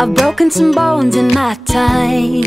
I've broken some bones in my time.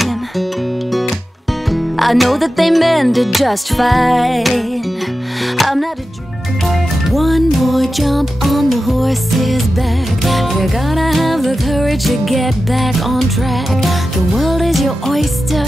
I know that they mended just fine. I'm not a dream. One more jump on the horse's back. You're gonna have the courage to get back on track. The world is your oyster.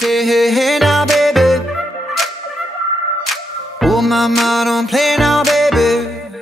Say, hey, hey now, baby. Oh, mama, don't play now, baby.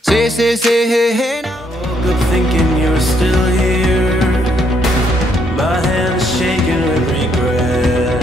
Say, say, say, hey, hey now. woke up thinking you were still here. My hands shaking with regret.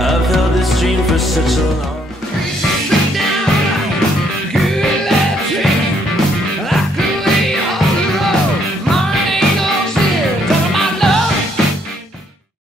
I've held this dream for such a long